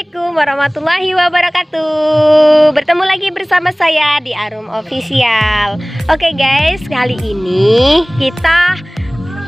Assalamualaikum warahmatullahi wabarakatuh. Bertemu lagi bersama saya di Arum Official. Oke guys, kali ini kita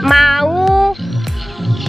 mau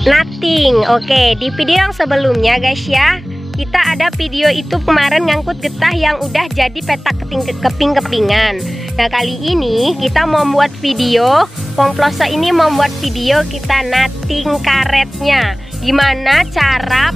nothing. Oke, di video yang sebelumnya guys ya Kita ada video itu kemarin ngangkut getah yang udah jadi petak keping-kepingan. Nah kali ini kita mau membuat video Wong Ploso ini membuat video kita nothing karetnya. Gimana cara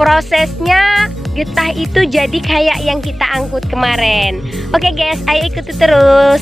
prosesnya getah itu jadi kayak yang kita angkut kemarin oke guys ayo ikuti terus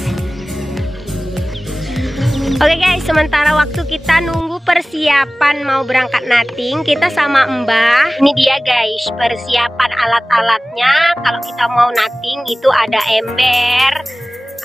Oke guys, sementara waktu kita nunggu persiapan mau berangkat nating, kita sama Mbah. Ini dia guys, persiapan alat-alatnya. Kalau kita mau nating itu ada ember,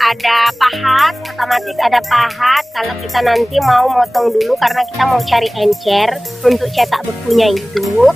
ada pahat, otomatis ada pahat. Kalau kita nanti mau motong dulu karena kita mau cari encer untuk cetak bekunya itu.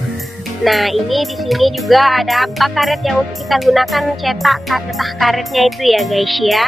Nah, ini di sini juga ada apa karet yang untuk kita gunakan cetak getah karetnya itu ya, guys ya.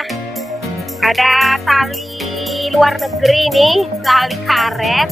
Ada tali luar negeri nih, tali karet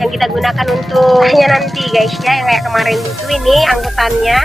yang kita gunakan untuk hanya nanti guys ya, yang kayak kemarin itu ini angkutannya.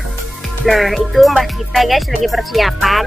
Nah, itu mbah kita guys lagi persiapan.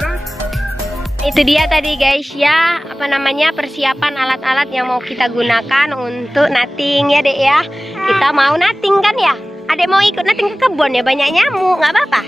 Itu dia tadi guys ya, apa namanya persiapan alat-alat yang mau kita gunakan untuk nating ya, Dek ya. Kita mau nating kan ya? Adek mau ikut nanti ke kebun ya banyak nyamuk nggak apa-apa.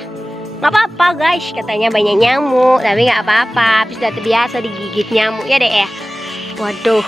Nggak apa-apa guys katanya banyak nyamuk tapi nggak apa-apa. Habis sudah terbiasa digigit nyamuk ya deh ya? Waduh.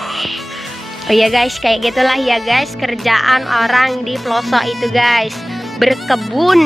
Oh ya guys kayak gitulah ya guys kerjaan orang di pelosok itu guys. Berkebun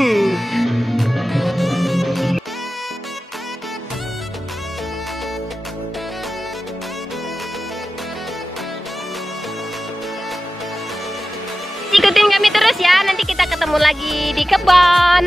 kita ketemu lagi di kebun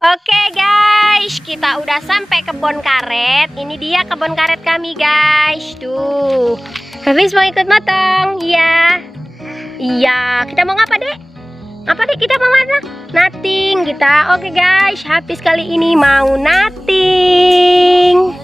Oke guys kita udah sampai kebun karet. Ini dia kebun karet kami guys. Tuh Hafiz mau ikut matang iya. Iya. Kita mau ngapa dek? Apa dek? Kita mau mana nating kita. Oke guys Hafiz kali ini mau nating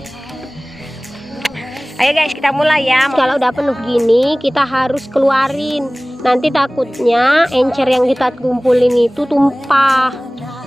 Ayo guys kita mulai ya. Kalau udah penuh gini kita harus keluarin Nanti takutnya encer yang kita kumpulin itu tumpah.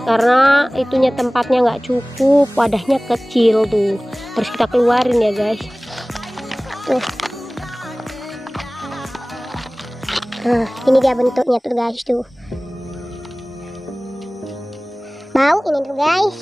Karena itunya tempatnya nggak cukup Wadahnya kecil tuh. Harus kita keluarin ya guys. Tuh. Nah, ini dia bentuknya tuh guys tuh. Bau ini tuh guys.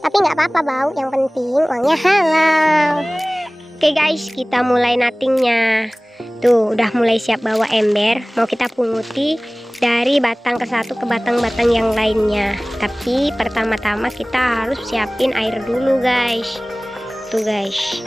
Tapi nggak apa-apa bau yang penting uangnya halal. Oke guys kita mulai natingnya tuh udah mulai siap bawa ember mau kita punguti dari batang ke satu ke batang-batang yang lainnya. Tapi pertama-tama kita harus siapin air dulu guys. Tuh guys.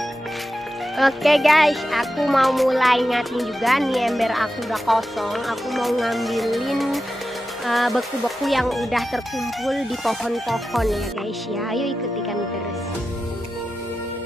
Oke guys, aku mau mulai ngating juga nih ember aku udah kosong. Aku mau ngambilin Eh, beku-beku uh, yang udah terkumpul di pohon-pohon ya guys ya. Ayo ikuti kami terus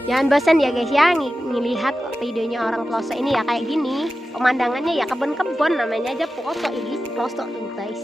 jangan bosan ya guys ya ng ngelihat videonya orang pelosok ini ya kayak gini. Pemandangannya ya kebun-kebun namanya aja pelosok ini pelosok tuh guys.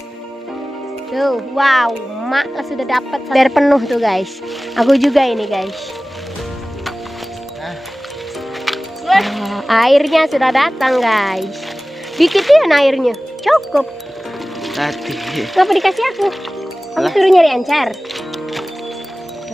Tuh wow mak sudah dapat biar penuh tuh guys. Aku juga ini guys. Nah, airnya sudah datang guys. Dikit ya airnya. Cukup. Tadi. Kenapa dikasih aku? Aku suruh nyari encer.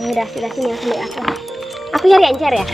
Udah, sudah sini aku aku. Aku nyari encer ya.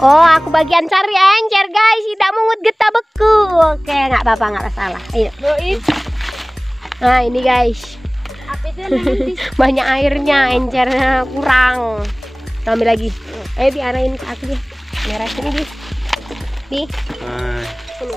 Oh, aku bagian cari encer guys. Tidak mungut getah beku. Oke, nggak apa-apa, nggak masalah. Ayo. Nah, ini guys. Banyak airnya, encernya kurang. Ambil lagi. Ayo diarahin ke aku deh. Merah sini di. Di. Sini.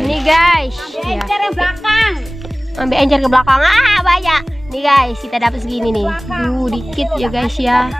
Ini guys. Ambil ya. encer yang belakang. Ambil encer ke belakang. Ah, banyak. Nih guys, kita dapat segini nih. Duh, dikit ya guys ya.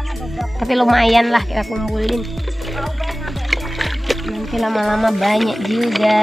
Tapi lumayan lah kita kumpulin. Nanti lama-lama banyak juga.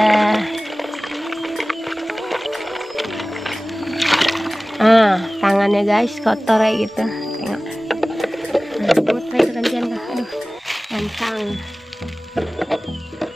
Ah, tangannya guys kotor kayak gitu. Tengok. Nah, buat itu? Aduh, gancang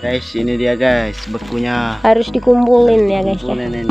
guys ini dia guys bekunya harus dikumpulin ya guys ya ini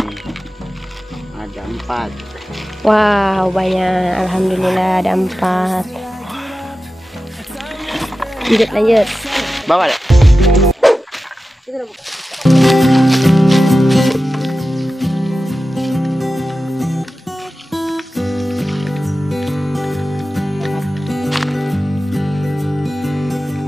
ada empat wow banyak. Alhamdulillah ada empat. Lanjut lanjut. Bawa deh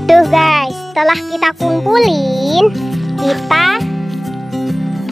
Tuh guys, setelah kita kumpulin, kita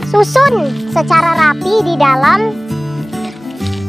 susun secara rapi di dalam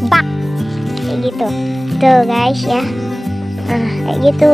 bak kayak gitu. Tuh guys ya. Nah, kayak gitu.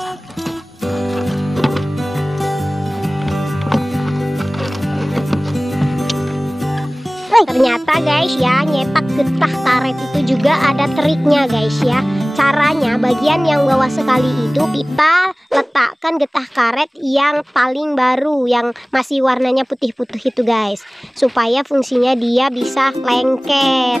Ternyata guys ya nyetak getah karet itu juga ada triknya guys ya Caranya bagian yang bawah sekali itu kita letakkan getah karet yang paling baru Yang masih warnanya putih-putih itu guys. Supaya fungsinya dia bisa lengket.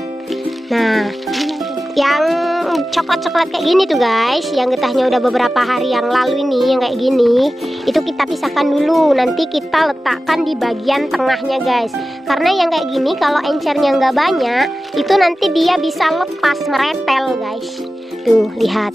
Nah yang coklat-coklat kayak gini tuh guys. Yang getahnya udah beberapa hari yang lalu ini yang kayak gini itu kita pisahkan dulu. Nanti kita letakkan di bagian tengahnya guys. Karena yang kayak gini kalau encernya nggak banyak itu nanti dia bisa lepas meretel guys. Tuh lihat.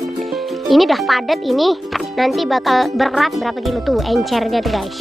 Ini udah padat ini nanti bakal berat berapa kilo tuh encernya tuh guys.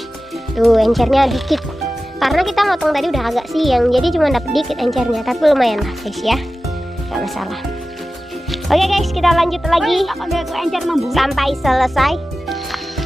Tuh encernya dikit. Karena kita motong tadi udah agak siang jadi cuma dapat dikit encernya tapi lumayan lah guys ya. Nggak masalah Oke guys, kita lanjut lagi sampai selesai.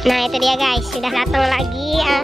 Nah itu dia guys, sudah datang lagi ah,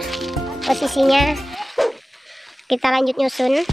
posisinya. Kita lanjut nyusun.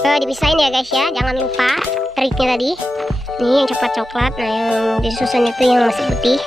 Tuh dipisahin ya guys ya, jangan lupa triknya tadi. Nih yang coklat-coklat, nah yang disusun itu yang masih putih.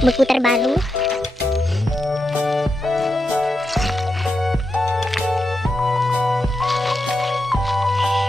Beku terbaru.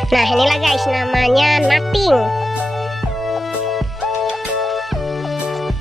Nah inilah guys namanya nating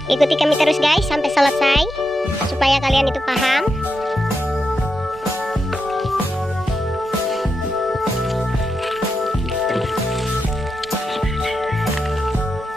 Ikuti kami terus guys sampai selesai Supaya kalian itu paham.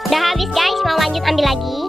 Udah habis guys mau lanjut ambil lagi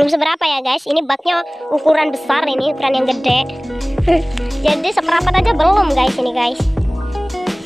belum seberapa ya guys. Ini baknya ukuran besar ini ukuran yang gede. Jadi seperapat aja belum guys ini guys.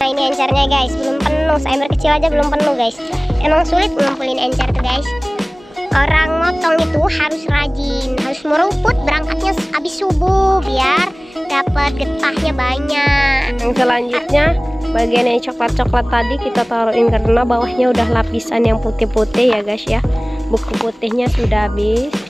Nah ini encernya guys. Belum penuh. Ember kecil aja belum penuh guys. Emang sulit ngumpulin encer tuh guys. Orang motong itu harus rajin. Harus meruput berangkatnya habis subuh biar dapat getahnya banyak. Yang selanjutnya bagian yang coklat-coklat tadi kita taruhin karena bawahnya udah lapisan yang putih-putih ya guys ya. Buku putihnya sudah habis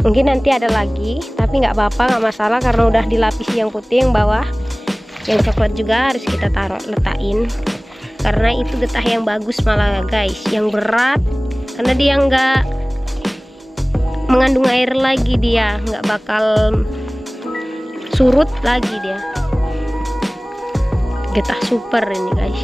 mungkin nanti ada lagi tapi nggak apa-apa nggak masalah karena udah dilapisi yang putih yang bawah. Yang coklat juga harus kita taruh letakin karena itu getah yang bagus malah guys. Yang berat karena dia nggak mengandung air lagi dia. Nggak bakal surut lagi dia. Getah super ini guys.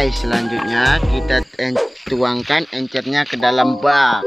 Guys, selanjutnya kita tuangkan encernya ke dalam bak.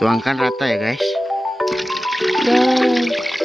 Tuangkan rata ya guys.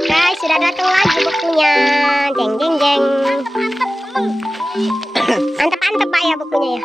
guys sudah datang lagi bukunya. Jeng jeng jeng. Antep antep pak ya bukunya ya.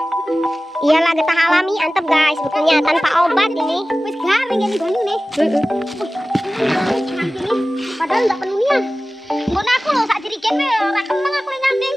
Iyalah getah alami antep guys bukunya. Tanpa obat ini. Wis garing ini banyu nih. Padahal nggak penuhnya Mbok aku loh sak jerigen wae ora kemeng aku nyanting.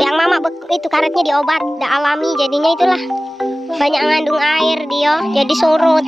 Yang mama beku itu karetnya diobat, udah alami jadinya itulah banyak ngandung air dia jadi surut.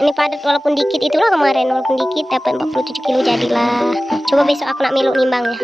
Ini padat walaupun dikit itulah kemarin walaupun dikit dapat 47 kilo jadilah. Coba besok aku nak miluk nimbangnya.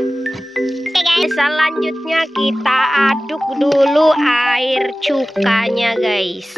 Oke guys. selanjutnya kita aduk dulu air cukanya guys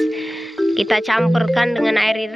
kita campurkan dengan air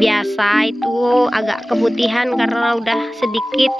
biasa itu agak keputihan karena udah sedikit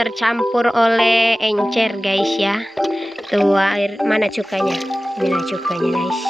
tercampur oleh encer guys ya tuh air mana cukanya ini lah cukanya guys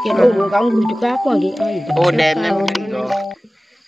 Ya oh, kamu duduk lagi. Oh, gitu.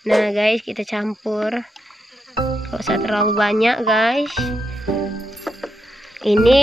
nah guys kita campur. Gak usah terlalu banyak guys. Ini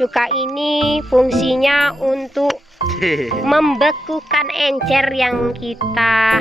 cuka ini fungsinya untuk membekukan encer yang kita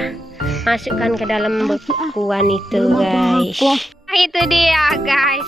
masukkan ke dalam bekuan itu guys. Nah, itu dia guys.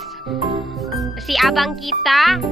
Si abang kita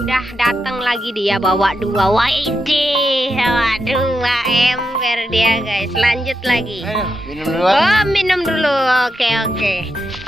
udah datang lagi dia bawa dua waide bawa dua ember dia guys. Lanjut lagi. Ayo, minum dulu. oh minum dulu. Oke oke.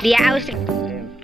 Dia aus.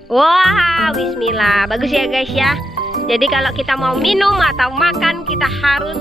Wah bismillah. Bagus ya guys ya. Jadi kalau kita mau minum atau makan kita harus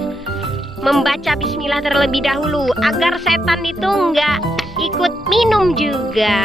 membaca bismillah terlebih dahulu agar setan itu nggak ikut minum juga.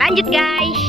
Lanjut guys.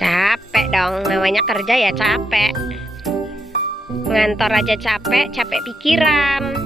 Capek dong, namanya kerja ya capek. Ngantor aja capek, capek pikiran,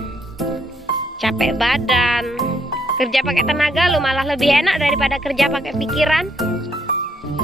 capek badan. Kerja pakai tenaga lu malah lebih enak daripada kerja pakai pikiran.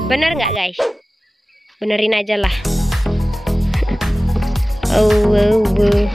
Bener nggak guys? Benerin aja lah. Oh, oh, oh.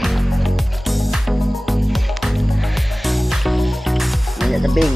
Banyak tebing.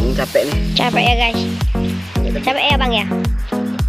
Ini capek nih. Capek ya guys. Capek ya bang ya.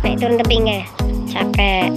Naik turun tebing ya. Capek.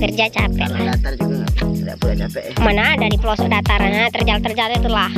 Kerja capek lah. datar juga tidak pula capek ya. Mana dari pelosok datar nah, terjal-terjal itulah.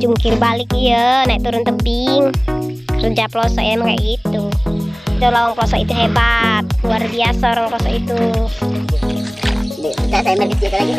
Jungkir balik iya, naik turun tebing. Kerja pelosok ya emang kayak gitu. Itu lawang pelosok itu hebat, luar biasa orang pelosok itu. Kita saya lagi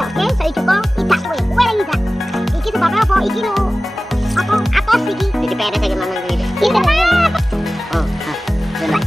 oke, saya cukup itak kowe. Kowe lagi itak. Iki sebabnya apa? Iki lo apa? Atos iki. Jadi peres aja mana gitu. Itu lah. Oh, ah, benar.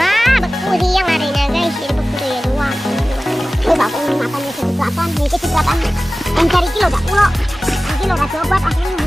Ah, beku sih yang adanya guys. Jadi beku ya dua. Ini bapak ini matanya seberatan, ini seberatan. Yang cari kilo tak pulo. Kilo rasa obat akhirnya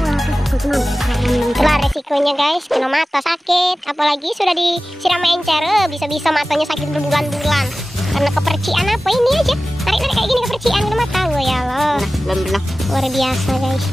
Itulah resikonya guys, kena mata sakit. Apalagi sudah disiram encer, bisa-bisa matanya sakit berbulan-bulan. Karena kepercian apa ini aja. Tarik-tarik kayak gini kepercian kena mata gue ya Allah. Belum belum. Luar biasa guys.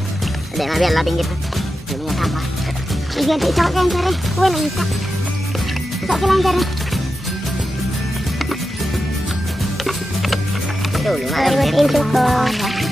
Ada yang biar lah pinggir. Jadinya tambah. Iya, di cowok yang cari. Gue nang bisa. Sok kilang cari. Dulu Kalau dimatiin cukup.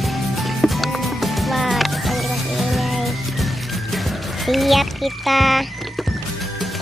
Guys. Siap kita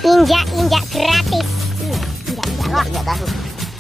injak-injak gratis. Injak-injak.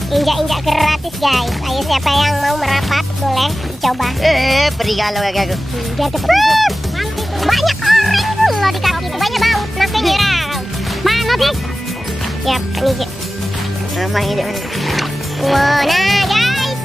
Injak-injak gratis guys. Ayo siapa yang mau merapat boleh dicoba. Eh, pergi galau kayak aku. Biar cepet hidup. Banyak orang loh di kaki itu. Banyak bau. Nafsu nyerah. Mana sih? Siap, ini Cik. Nama ini mana? Wow, nah guys,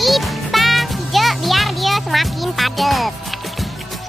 kita pijak biar dia semakin padat.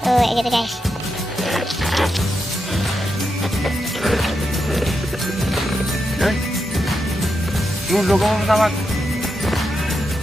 Tuh, kayak gitu guys. Dulu kamu sama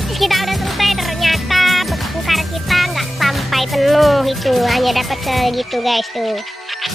Terus kita udah selesai ternyata beku karet kita nggak sampai penuh itu hanya dapat segitu guys tuh.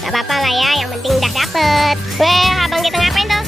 Gak apa-apa lah ya, yang penting udah dapet. Weh, abang kita ngapain tuh?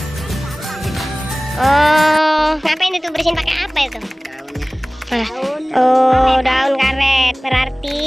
Oh, ngapain itu bersihin pakai apa itu? Mana? Oh, daun karet. Berarti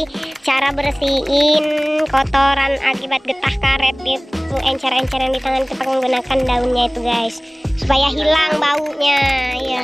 cara bersihin kotoran akibat getah karet itu encer-encer yang di tangan kita menggunakan daunnya itu guys. Supaya hilang baunya. Iya.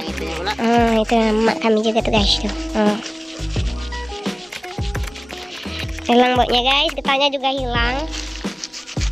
Oh, itu mak kami juga tuh guys tuh. Oh. Hilang baunya guys, getahnya juga hilang.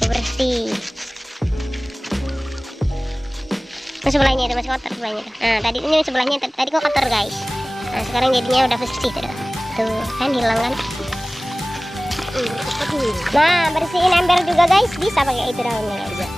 Bersih. Nah, sebelahnya itu masih kotor sebelahnya tuh. Nah, tadi ini sebelahnya tadi, tadi kok kotor guys. Nah, sekarang jadinya udah bersih tuh. Tuh, kan hilang kan. Nah, bersihin ember juga guys, bisa pakai itu daunnya guys.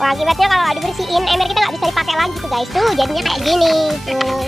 Wah, akibatnya kalau nggak dibersihin, ember kita nggak bisa dipakai lagi tuh guys. Tuh, jadinya kayak gini. Tuh,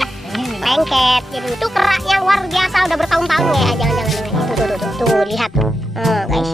lengket. Jadi itu kerak yang luar biasa, udah bertahun-tahun ya. Jangan-jangan. Tuh, tuh, tuh, tuh, tuh, lihat tuh. Oh, guys.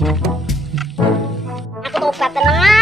Aku tobat tenangan,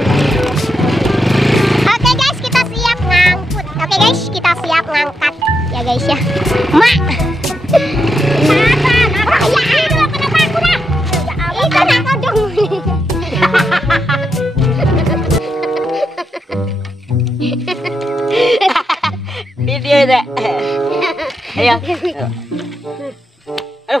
Ayo.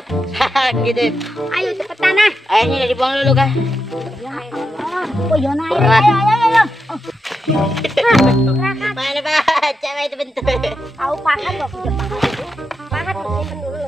Aduh, gitu. Ayo cepetan ah. Airnya udah dibuang dulu kah? Oh, iya naik. Berat. Ayo, ayo, ayo. Mana pak? Coba itu bentuk. Tahu pahat kok punya pahat. Pahat simpen dulu.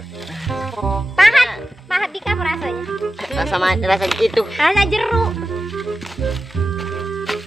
Pahat, pahat di apa rasanya? Rasa ma- rasa itu. Rasa jeruk.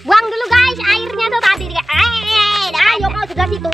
Buang dulu guys airnya tuh tadi dia. Eh, ayo kau juga situ.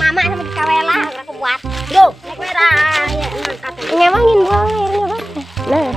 Mama sama di kawela aku buat. Merah. Ya, Ngemangin buang airnya Bang. Nah,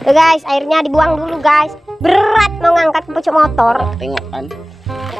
tuh guys airnya dibuang dulu guys. Berat mau ngangkat pucuk motor. Tengok kan.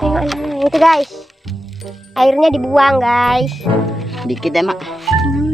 Tengok nah, itu guys. Airnya dibuang guys. Dikit ya, Mak.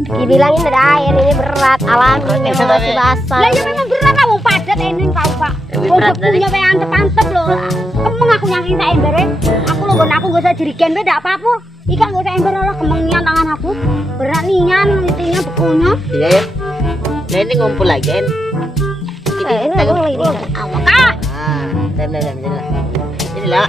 Dibilangin ada air ini berat alami ini masih basah. Lah ya memang berat lah wong padat ini tau Pak. Dari- punya wae antep-antep lho. Kemeng aku yang sak embere. Aku lho nggon aku gak usah jerigen wae ndak apa-apa. Iki gak usah ember lah kemengnya tangan aku. Berat nian bekunya. Iya ya. Nah ini ngumpul lagi kan. Kita ini kita abang lagi. Awak ah. Dan dan dan. Enggak.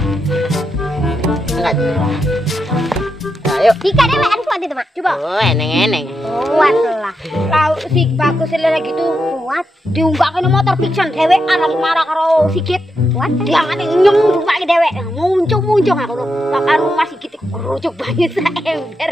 Ayo. Jika dewean kuat itu mak. Coba. Oh, eneng-eneng. Kuat lah. Lau si bagus gitu Kuat. diunggah motor piksan dewek lagi marah karo sikit. Kuat. Dia ngene nyung buka ke dewek. Muncung muncung aku. Pak rumah sikit rujuk banget sak ember.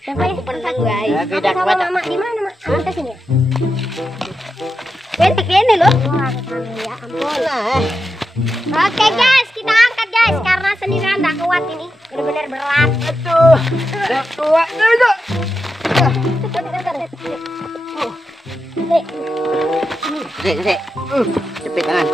Sampai Aku penang guys. Ya, Aku beda sama kuat. mama di mana mak? Sini Cepet tangan.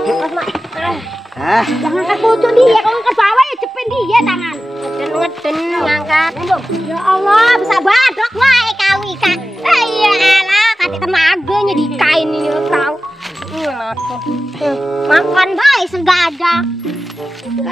Ah, Jangan bocor dia. Kalau angkat bawah ya cepet dia tangan. Ngeden ngeden ngangkat. Ya Allah,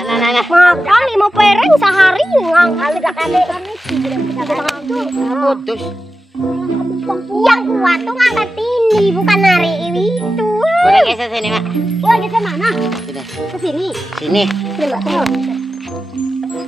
nah, nah, nah, nah. Makan lima piring sehari ngangkat kali Putus. Yang kuat tuh ngangkat ini bukan nari itu. Udah geser sini, Mak. Wah, dia mana? Sudah. Ke sini. Sini. Sini, Mbak.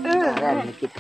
Nah, dikit.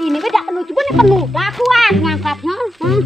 Ini beda penuh coba nih penuh. Dah kuat ngangkatnya. Hmm.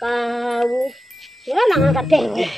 Kau nak ngangkat deh.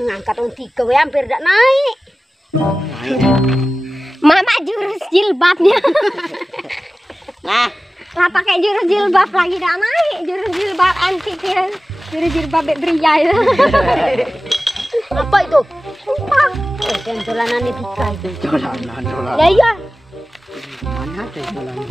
Ngangkat orang tiga hampir tidak naik. Mama jurus jilbabnya. Nah, lah pakai jurus jilbab lagi dah naik jurus jilbab antiknya jurus jilbab pria ya Apa itu? Eh, yang dolanan ini tiga itu. dolanan, dolanan. Ya iya. Mana ada dolanan?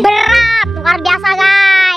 berat luar biasa guys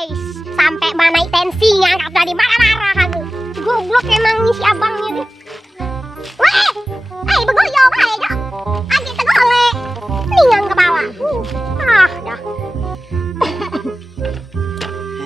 sampai mana tensinya nggak dari mana marah aku goblok emang si abangnya nih weh eh begoyo wae dah agi tegole ningang ke bawah. Ah dah.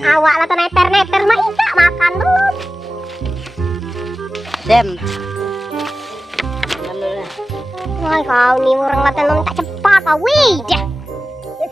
Awak lah neter neter mah ika makan belum? Dem. Wah kau nih orang latihan tak cepat kau wih dah. Ya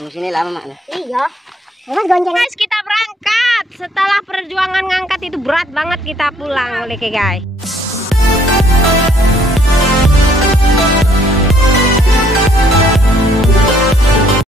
Tunggu sini lama, Mak. iya Mas gonceng Guys, kita berangkat. Setelah perjuangan ngangkat itu berat banget kita pulang oleh ke guys.